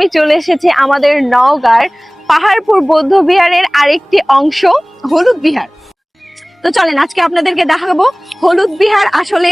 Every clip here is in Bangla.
আমি চলে এসেছি আমাদের নওগাঁর পাহাড়পুর বৌদ্ধ বিহারের আরেকটি অংশ, হলুদ বিহার। তো চলেন, আজকে আপনাদেরকে দেখাবো হলুদ বিহার আসলে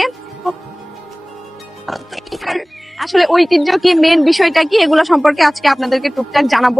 আসলে ঐতিহ্য কি মেন বিষয়টা কি, এগুলো সম্পর্কে আজকে আপনাদেরকে টুকটাক জানাব।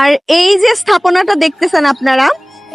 আর এই যে স্থাপনাটা দেখতেছেন আপনারা,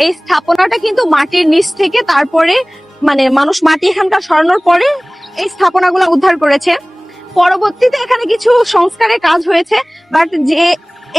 এই স্থাপনাটা কিন্তু মাটির নিচ থেকে তারপরে মানে মানুষ মাটি এখানকার সরানোর পরে এই স্থাপনাগুলো উদ্ধার করেছে। পরবর্তীতে এখানে কিছু সংস্কারের কাজ হয়েছে বাট যে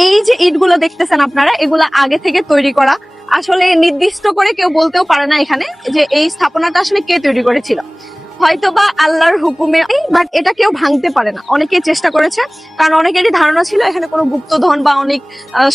এই যে ইটগুলো দেখতেছেন আপনারা, এগুলো আগে থেকে তৈরি করা। আসলে নির্দিষ্ট করে কেউ বলতেও পারে না এখানে যে এই স্থাপনাটা আসলে কে তৈরি করেছিল। হয়তো বা আল্লাহর হুকুমে বাট এটা কেউ ভাঙতে পারে না। অনেকে চেষ্টা করেছে, কারণ অনেকেরই ধারণা ছিল এখানে কোনো গুপ্তধন বা অনেক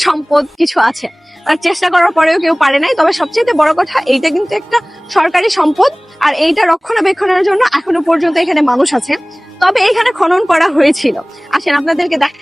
সম্পদ কিছু আছে। আর চেষ্টা করার পরেও কেউ পারে নাই, তবে সবচেয়ে বড় কথা, এইটা কিন্তু একটা সরকারি সম্পদ, আর এইটা রক্ষণাবেক্ষণের জন্য এখনও পর্যন্ত এখানে মানুষ আছে। তবে এখানে খনন করা হয়েছিল। আসেন, আপনাদেরকে দেখ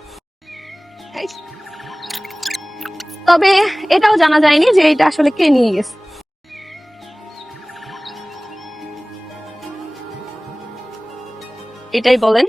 তবে এটাও জানা যায়নি যে এটা আসলে কে নিয়ে গেছে। এটাই বলেন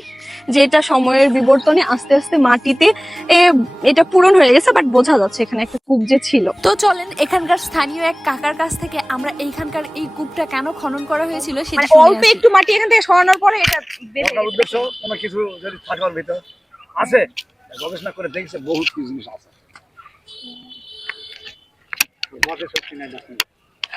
যে এটা সময়ের বিবর্তনে আস্তে আস্তে মাটিতে এ, এটা পূরণ হয়ে গেছে বাট বোঝা যাচ্ছে এখানে একটা কূপ যে ছিল তো চলেন এখানকার স্থানীয় এক কাকার কাছ থেকে আমরা এইখানকার এই কূপটা কেন খনন করা হয়েছিল সেটা মানে অল্প একটু মাটি এখান থেকে সরানোর পরে এটা। উদ্দেশ্য কোনো কিছু যদি থাকার ভিতর আছে গবেষণা করে দেখছে বহুত কিছু জিনিস আছে।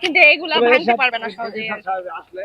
কিন্তু এগুলা ভাঙতে পারবে না সহজে আসলে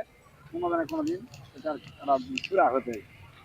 কোনো মানে কোনো দিন এটা তারা চূড়া হতে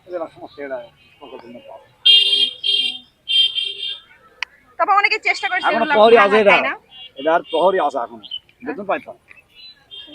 এদের সমস্যা এটা প্রকল্পের হবে। তবে অনেকে চেষ্টা করছে এখনও এগুলা প্রহরী আছে এটা না? এটা আর প্রহরী আছে এখনও। বেতন পাইতাম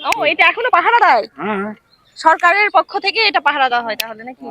ও এটা এখনও পাহারা দেয়? হ্যাঁ। হ্যাঁ সরকারের পক্ষ থেকে এটা পাহারা দেওয়া হয় তাহলে নাকি?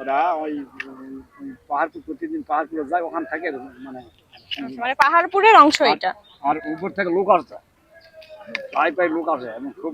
ওরা ওই ওই পাহাড়পুর প্রতিদিন পাহাড়পুরে যায় ওখান থেকে মানে মানে পাহাড়পুরের অংশ এটা। আর উপর থেকে লোক আসছে প্রায় প্রায় লোক আসে এবং খুব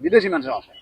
বিদেশি মানুষ আসে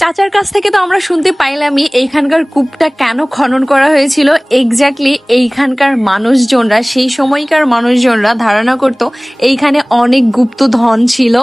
চাচার কাছ থেকে তো আমরা শুনতে পাইলামই, এইখানকার কূপটা কেন খনন করা হয়েছিল? এক্স্যাক্টলি এইখানকার মানুষজনরা, সেই সময়কার মানুষজনরা ধারণা করত এইখানে অনেক গুপ্ত ধন ছিল।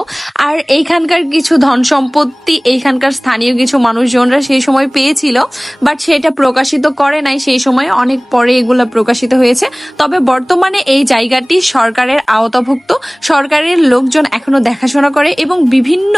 আর এইখানকার কিছু ধন সম্পত্তি, এইখানকার স্থানীয় কিছু মানুষজনরা সেই সময় পেয়েছিল বাট সেটা প্রকাশিত করে নাই। সেই সময় অনেক পরে এগুলো প্রকাশিত হয়েছে। তবে বর্তমানে এই জায়গাটি সরকারের আওতাভুক্ত। সরকারের লোকজন এখনও দেখাশোনা করে এবং বিভিন্ন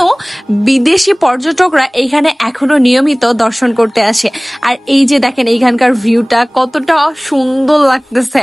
বিদেশি পর্যটকরা এইখানে এখনও নিয়মিত দর্শন করতে আসে। আর এই যে দেখেন, এইখানকার ভিউটা কতটা সুন্দর লাগতেছে।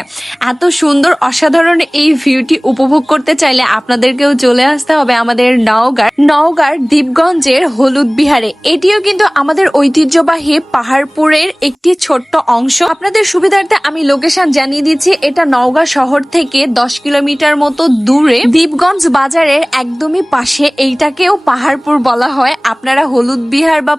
এত সুন্দর, অসাধারণ এই ভিউটি উপভোগ করতে চাইলে আপনাদেরকেও চলে আসতে হবে আমাদের নওগাঁ নওগাঁর দ্বীপগঞ্জের হলুদ বিহারে। এটিও কিন্তু আমাদের ঐতিহ্যবাহী পাহাড়পুরের একটি ছোট্ট অংশ। আপনাদের সুবিধার্থে আমি লোকেশন জানিয়ে দিচ্ছি। এটা নওগাঁ শহর থেকে দশ কিলোমিটার মতো দূরে। দ্বীপগঞ্জ বাজারের একদমই পাশে এইটাকেও পাহাড়পুর বলা হয়। আপনারা হলুদ বিহার বা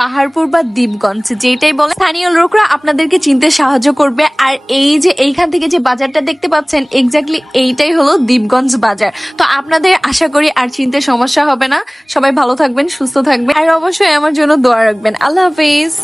পাহাড়পুর বা দ্বীপগঞ্জ, যেটাই বলে স্থানীয় লোকরা আপনাদেরকে চিনতে সাহায্য করবে। আর এই যে এইখান থেকে যে বাজারটা দেখতে পাচ্ছেন এক্স্যাক্টলি এইটাই হলো দ্বীপগঞ্জ বাজার। তো আপনাদের আশা করি আর চিনতে সমস্যা হবে না। সবাই ভালো থাকবেন, সুস্থ থাকবেন। আর অবশ্যই আমার জন্য দোয়া রাখবেন। আল্লাহ হাফিজ।